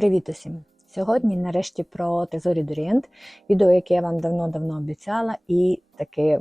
Привіт усім! Сьогодні, нарешті, про Тезорі Дорієнт, відео, яке я вам давно-давно обіцяла, і таки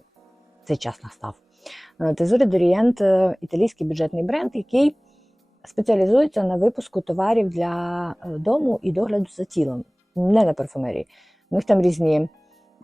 цей час настав. Тезорі Дорієнт італійський бюджетний бренд, який спеціалізується на випуску товарів для е, дому і догляду за тілом, не на парфумерії. У них там різні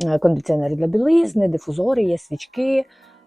е, кондиціонери для білизни, дифузори, є свічки, е,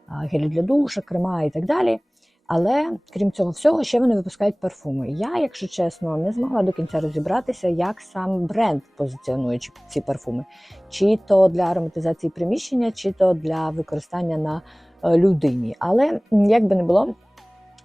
гелі для душа, крема і так далі. Але крім цього всього, ще вони випускають парфуми. Я, якщо чесно, не змогла до кінця розібратися, як сам бренд позиціонує ці- парфуми, чи то для ароматизації приміщення, чи то для використання на е, людині. Але як би не було,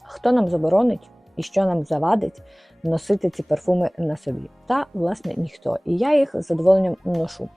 хто нам заборонить і що нам завадить носити ці парфуми на собі? Та власне ніхто. І я їх з задоволенням ношу.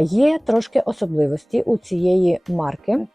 Є трошки особливості у цієї марки,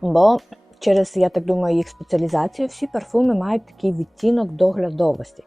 бо через, я так думаю, їх спеціалізацію всі парфуми мають такий відтінок доглядовості.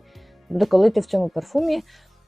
Тобто, коли ти в цьому парфумі,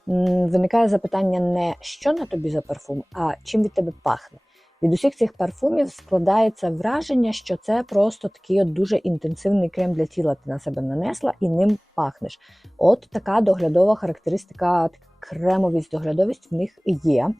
виникає запитання не що на тобі за парфум, а чим від тебе пахне. Від усіх цих парфумів складається враження, що це просто такий от дуже інтенсивний крем для тіла ти на себе нанесла і ним пахнеш. От така доглядова характеристика, кремовість, доглядовість в них є.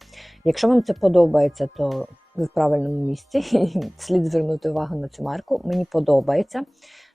Якщо вам це подобається, то ви в правильному місці. Слід звернути увагу на цю марку. Мені подобається,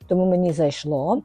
тому мені зайшло.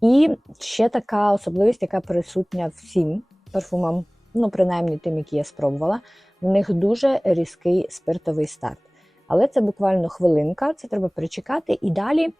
І ще така особливість, яка присутня всім парфумам, ну принаймні тим, які я спробувала. В них дуже різкий спиртовий старт. Але це буквально хвилинка, це треба перечекати. І далі е,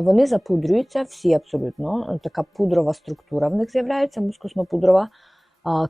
вони запудрюються всі абсолютно. Така пудрова структура в них з'являється, мускусно-пудрова,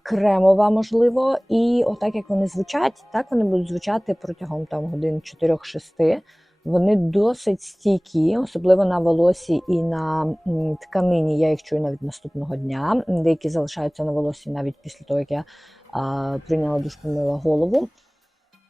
кремова, можливо. І отак як вони звучать, так вони будуть звучати протягом там годин 4-6. Вони досить стійкі, особливо на волосі і на тканині. Я їх чую навіть наступного дня. Деякі залишаються на волосі навіть після того, як я а, прийняла душ, помила голову.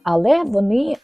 Але вони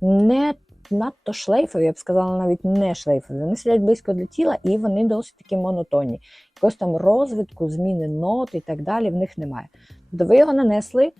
не надто шлейфові, я б сказала, навіть не шлейфові. Вони сидять близько до тіла і вони досить такі монотонні. Якогось там розвитку, зміни нот і так далі в них немає. Тобто ви його нанесли,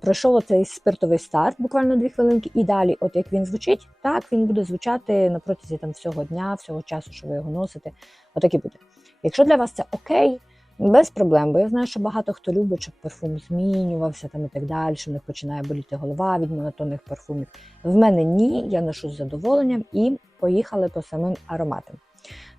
пройшов оцей спиртовий старт, буквально дві хвилинки, і далі, от як він звучить, так він буде звучати на протязі там всього дня, всього часу, що ви його носите. Отак і буде. Якщо для вас це окей, без проблем, бо я знаю, що багато хто любить, щоб парфум змінювався там і так далі, що в них починає боліти голова від монотонних парфумів. В мене ні, я ношу з задоволенням і поїхали по самим ароматам.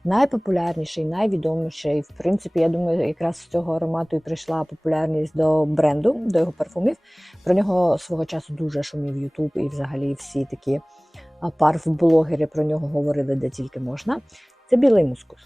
Найпопулярніший, найвідоміший, в принципі, я думаю, якраз з цього аромату і прийшла популярність до бренду, до його парфумів. Про нього свого часу дуже шумів Ютуб і взагалі всі такі парф-блогери про нього говорили де тільки можна. Це білий мускус.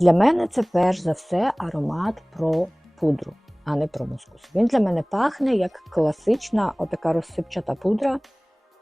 Для мене це перш за все аромат про пудру, а не про мускус. Він для мене пахне як класична, отака розсипчата пудра,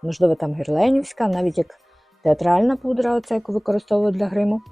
можливо, там гірленівська, навіть як театральна пудра, оця, яку використовують для гриму.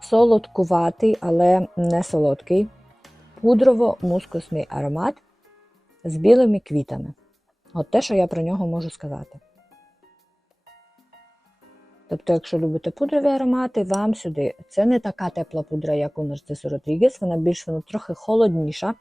Солодкуватий, але не солодкий. Пудрово-мускусний аромат з білими квітами. От те, що я про нього можу сказати. Тобто, якщо любите пудрові аромати, вам сюди. Це не така тепла пудра, як у Нарцису Родрігес, вона більш вона трохи холодніша.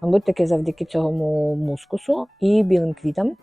Мабуть, таки завдяки цьому мускусу і білим квітам.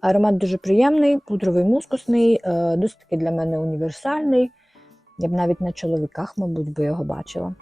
Аромат дуже приємний, пудровий мускусний, е, досить таки для мене універсальний. Я б навіть на чоловіках, мабуть, би його бачила.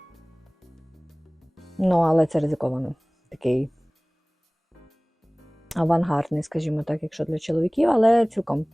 Ну, але це ризиковано. Такий авангардний, скажімо так, якщо для чоловіків, але цілком.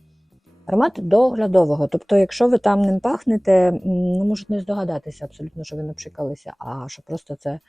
Аромат доглядового. Тобто, якщо ви там ним пахнете, ну можуть не здогадатися абсолютно, що ви напшикалися, а що просто це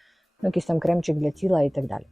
ну, якийсь там кремчик для тіла і так далі.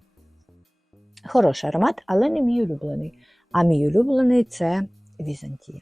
Хороший аромат, але не мій улюблений. А мій улюблений це Візантія.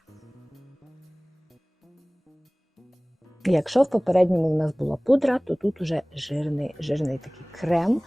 Якщо в попередньому в нас була пудра, то тут уже жирний, жирний такий крем.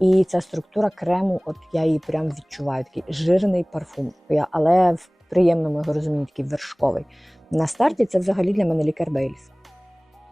І ця структура крему, от я її прям відчуваю, такий жирний парфум. Але в приємному його розумінні такий вершковий. На старті це взагалі для мене лікар Бейліс.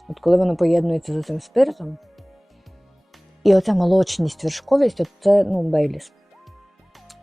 От коли воно поєднується з цим спиртом, і оця молочність, вершковість, от це ну, Бейліс.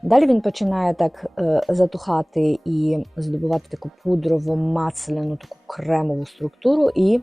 Далі він починає так е, затухати і здобувати таку пудрово масляну, таку кремову структуру. І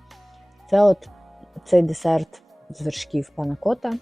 це от цей десерт з вершків панакота,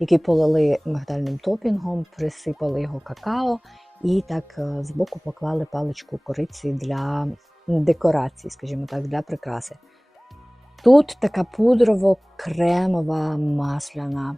який полили мигдальним топінгом, присипали його какао і так е, збоку поклали паличку кориці для декорації, скажімо так, для прикраси. Тут така пудрово-кремова масляна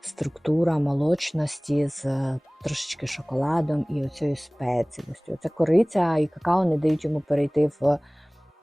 структура молочності з е, трошечки шоколадом і оцією спецієвістю. Оця кориця і какао не дають йому перейти в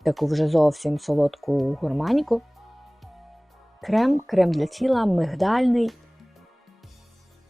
таку вже зовсім солодку гурманіку. Крем, крем для тіла, мигдальний,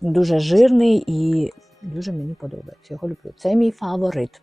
дуже жирний і дуже мені подобається. Його люблю. Це мій фаворит.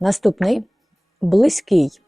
Наступний близький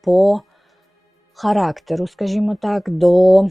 по характеру, скажімо так, до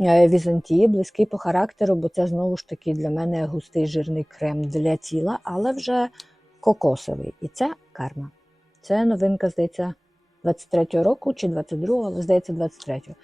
е, Візантії, близький по характеру, бо це знову ж таки для мене густий жирний крем для тіла, але вже кокосовий. І це карма. Це новинка, здається, 23-го року чи 22-го, але здається, 23-го.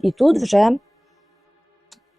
І тут вже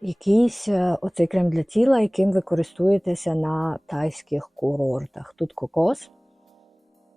якийсь е, оцей крем для тіла, яким ви користуєтеся на тайських курортах. Тут кокос,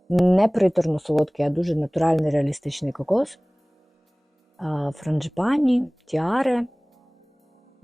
не приторно солодкий, а дуже натуральний реалістичний кокос, франджипані, тіари,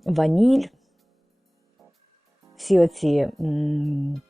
ваніль, всі оці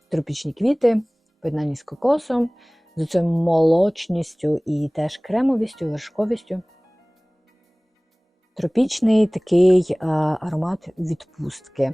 тропічні квіти, поєднані з кокосом, з цією молочністю і теж кремовістю, вершковістю. Тропічний такий а, аромат відпустки.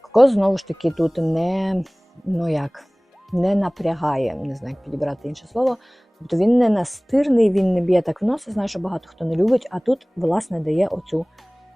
Кокос, знову ж таки, тут не, ну як, не напрягає, не знаю, як підібрати інше слово. Тобто він не настирний, він не б'є так в носи, знаю, що багато хто не любить, а тут, власне, дає оцю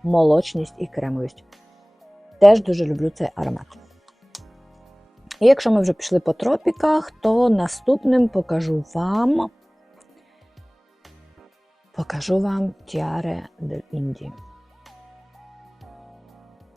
молочність і кремовість. Теж дуже люблю цей аромат. І якщо ми вже пішли по тропіках, то наступним покажу вам покажу вам Тіаре дель Інді.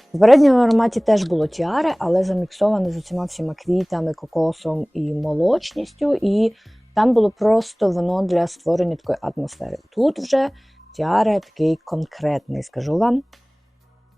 В попередньому ароматі теж було тіаре, але заміксоване з усіма всіма квітами, кокосом і молочністю, і там було просто воно для створення такої атмосфери. Тут вже тіаре такий конкретний, скажу вам.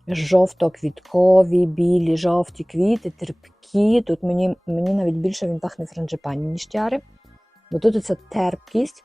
Жовто-квіткові, білі, жовті квіти, терпкі. Тут мені мені навіть більше він пахне франджипані, ніж тіари. Бо тут оця терпкість,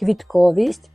квітковість.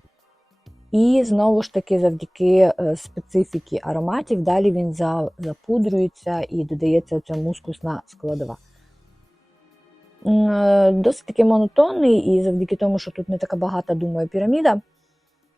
І знову ж таки, завдяки е, специфіки ароматів, далі він запудрюється і додається ця мускусна складова. Е, Досить таки монотонний, і завдяки тому, що тут не така багата, думаю, піраміда,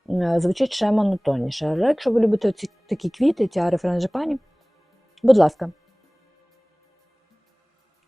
е, звучить ще монотонніше. Але якщо ви любите ці такі квіти, тіари франжипані, будь ласка.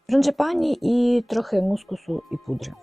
Франжипані і трохи мускусу і пудри.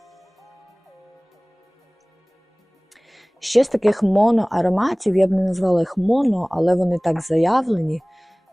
Ще з таких моноароматів, я б не назвала їх моно, але вони так заявлені.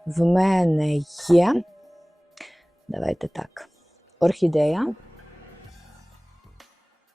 В мене є. Давайте так. Орхідея.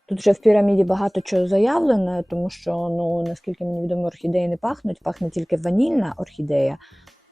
Тут вже в піраміді багато чого заявлено, тому що, ну, наскільки мені відомо, орхідеї не пахнуть, пахне тільки ванільна орхідея.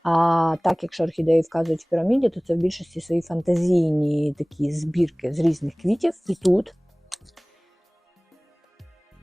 А так, якщо орхідеї вказують в піраміді, то це в більшості свої фантазійні такі збірки з різних квітів. І тут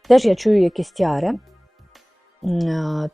Теж я чую якісь тіари.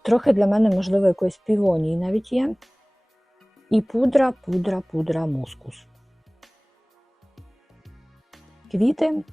Трохи для мене, можливо, якоїсь півонії навіть є. І пудра, пудра, пудра, мускус. Квіти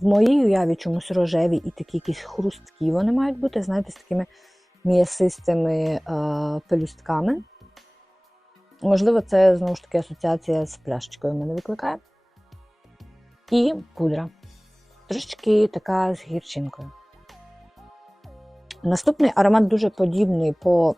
в моїй уяві чомусь рожеві і такі якісь хрусткі вони мають бути, знаєте, з такими м'ясистими е, пелюстками. Можливо, це знову ж таки асоціація з пляшечкою мене викликає. І пудра трошечки така з гірчинкою. Наступний аромат дуже подібний по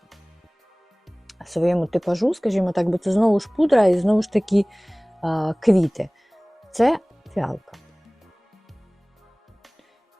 своєму типажу, скажімо так, бо це знову ж пудра і знову ж таки а, квіти. Це фіалка.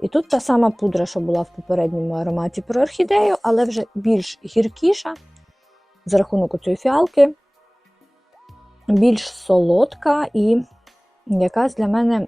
І тут та сама пудра, що була в попередньому ароматі про орхідею, але вже більш гіркіша за рахунок цієї фіалки, більш солодка і якась для мене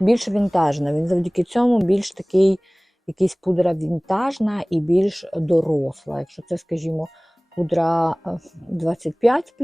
більш вінтажна. Він завдяки цьому більш такий, якийсь пудра вінтажна і більш доросла. Якщо це, скажімо, пудра е, 25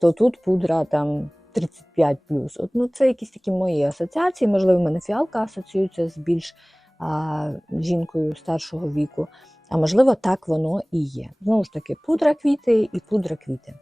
то тут пудра там 35 От, ну, Це якісь такі мої асоціації. Можливо, в мене фіалка асоціюється з більш а, жінкою старшого віку. А можливо, так воно і є. Знову ж таки, пудра квіти і пудра квіти.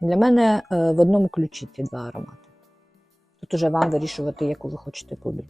Для мене е, в одному ключі ці два аромати. Тут уже вам вирішувати, яку ви хочете пудру.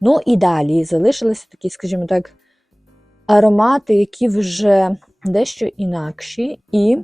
Ну і далі залишилися такі, скажімо так, аромати, які вже дещо інакші. І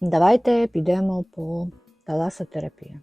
давайте підемо по таласотерапії.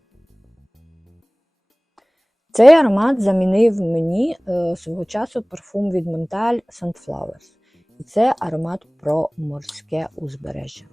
Цей аромат замінив мені е, свого часу парфум від Montal Sunflowers. І це аромат про морське узбережжя.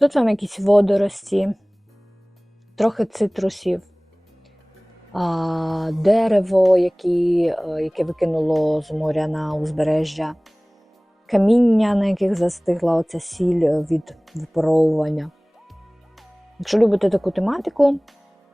Тут вам якісь водорості, трохи цитрусів, а, дерево, які, е, яке викинуло з моря на узбережжя, каміння, на яких застигла оця сіль е, від випаровування. Якщо любите таку тематику,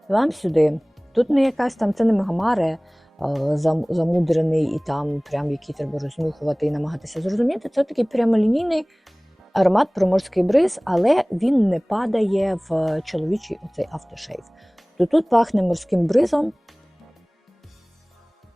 вам сюди. Тут не якась там, це не мегамаре е, замудрений і там, прям який треба рознюхувати і намагатися зрозуміти. Це такий прямолінійний аромат про морський бриз, але він не падає в чоловічий оцей автошейв. То тут пахне морським бризом,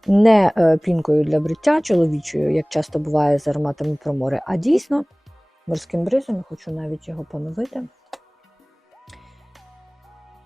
не е, пінкою для бриття чоловічою, як часто буває з ароматами про море, а дійсно морським бризом. Я хочу навіть його поновити.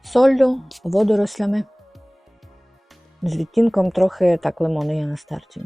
Соллю, водорослями. З відтінком трохи так лимону є на старті.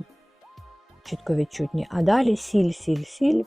Чітко відчутні. А далі сіль, сіль, сіль.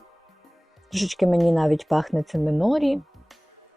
Трошечки мені навіть пахне цими норі,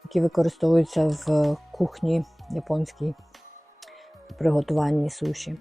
які використовуються в кухні японській в приготуванні суші.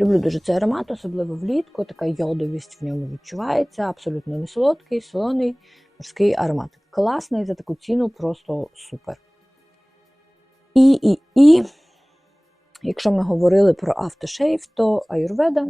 Люблю дуже цей аромат, особливо влітку. Така йодовість в ньому відчувається. Абсолютно не солодкий, солоний морський аромат. Класний за таку ціну, просто супер. І, і, і, якщо ми говорили про автошейв, то аюрведа,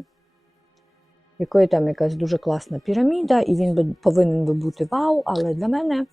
якої там якась дуже класна піраміда, і він би, повинен би бути вау, але для мене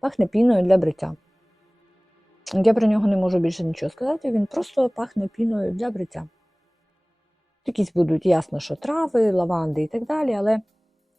пахне піною для бриття. Я про нього не можу більше нічого сказати, він просто пахне піною для бриття. Якісь будуть ясно, що трави, лаванди і так далі, але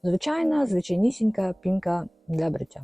звичайна, звичайнісінька пінка для бриття.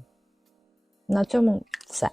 На цьому все.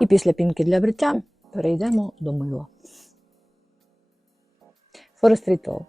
І після пінки для бриття перейдемо до мила. Forest Ritual.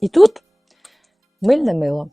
І тут мильне мило.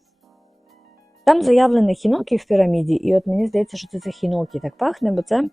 Там заявлений хінокі в піраміді, і от мені здається, що це це хінокі так пахне, бо це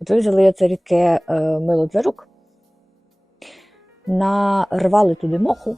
от ви взяли це рідке е, мило для рук, нарвали туди моху.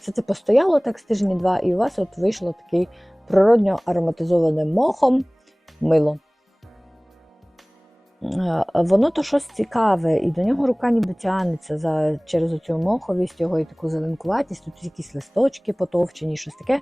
Все це постояло так з тижні два, і у вас от вийшло такий природньо ароматизоване мохом мило. Е, Воно то щось цікаве, і до нього рука ніби тягнеться за, через оцю моховість, його і таку зеленкуватість, тут якісь листочки потовчені, щось таке.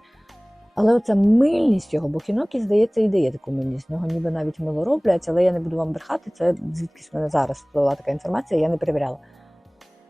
Але оця мильність його, бо кінокі, здається, і дає таку мильність. В нього ніби навіть мило роблять, але я не буду вам брехати, це звідкись мене зараз впливала така інформація, я не перевіряла.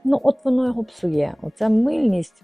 Ну, от воно його псує. Оця мильність.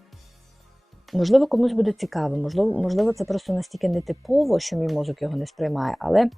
Можливо, комусь буде цікаво, можливо, можливо, це просто настільки нетипово, що мій мозок його не сприймає, але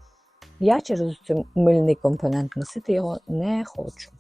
я через цей мильний компонент носити його не хочу.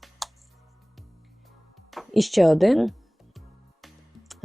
І ще один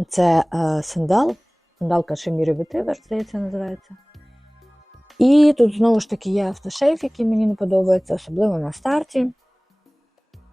це е, сандал. Сандал Кашеміри Ветивер, здається, називається. І тут знову ж таки є автошейф, який мені не подобається, особливо на старті.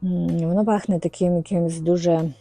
Воно пахне таким якимось дуже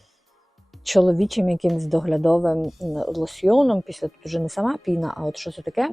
чоловічим, якимось доглядовим лосьйоном. Після тут вже не сама піна, а от щось таке.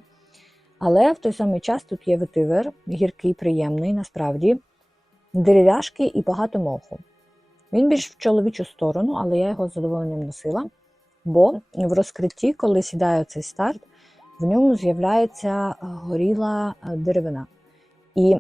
Але в той самий час тут є ветивер, гіркий, приємний, насправді, дерев'яшки і багато моху. Він більш в чоловічу сторону, але я його з задоволенням носила, бо в розкритті, коли сідає цей старт, в ньому з'являється е, горіла е, деревина. І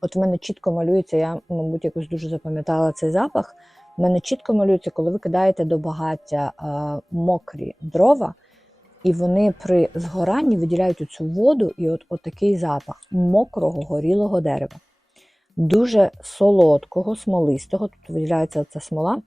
от в мене чітко малюється, я, мабуть, якось дуже запам'ятала цей запах. В мене чітко малюється, коли ви кидаєте до багаття е, мокрі дрова, і вони при згоранні виділяють цю воду і от, от такий запах мокрого горілого дерева. Дуже солодкого, смолистого, тут виділяється ця смола.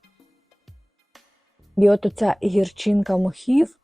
І от оця гірчинка мохів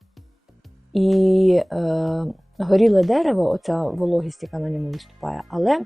і е, горіле дерево, оця вологість, яка на ньому виступає. Але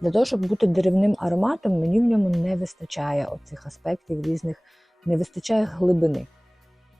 для того, щоб бути деревним ароматом, мені в ньому не вистачає оцих аспектів різних, не вистачає глибини.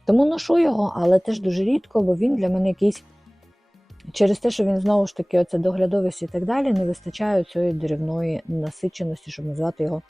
Тому ношу його, але теж дуже рідко, бо він для мене якийсь через те, що він знову ж таки оце доглядовість і так далі, не вистачає цієї деревної насиченості, щоб назвати його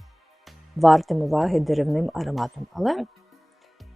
вартим уваги деревним ароматом. Але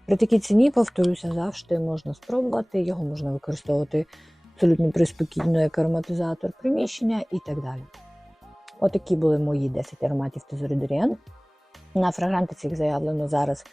при такій ціні, повторюся, завжди можна спробувати, його можна використовувати абсолютно приспокійно як ароматизатор приміщення і так далі. Отакі були мої 10 ароматів Тезоридоріан. На фрагрантиці їх заявлено зараз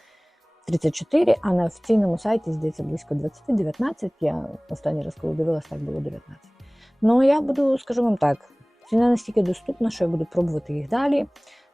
34, а на офіційному сайті, здається, близько 20-19. Я останній раз, коли дивилась, так було 19. Ну, я буду, скажу вам так, ціна настільки доступна, що я буду пробувати їх далі,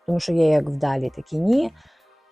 тому що є як вдалі, так і ні.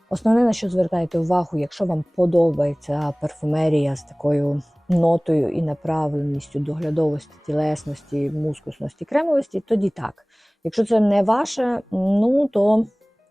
Основне, на що звертайте увагу, якщо вам подобається парфумерія з такою нотою і направленістю доглядовості, тілесності, мускусності, кремовості, тоді так. Якщо це не ваше, ну то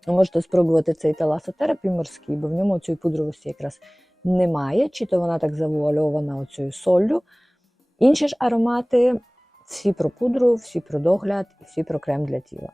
можете спробувати цей таласотерапій морський, бо в ньому цієї пудровості якраз немає, чи то вона так завуальована оцею соллю. Інші ж аромати всі про пудру, всі про догляд і всі про крем для тіла.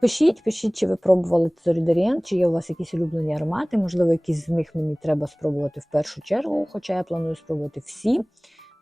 Пишіть, пишіть, чи ви пробували Тезорідорієнт, чи є у вас якісь улюблені аромати. Можливо, якісь з них мені треба спробувати в першу чергу, хоча я планую спробувати всі.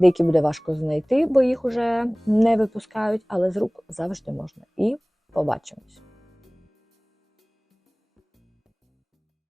Деякі буде важко знайти, бо їх уже не випускають, але з рук завжди можна. І побачимось.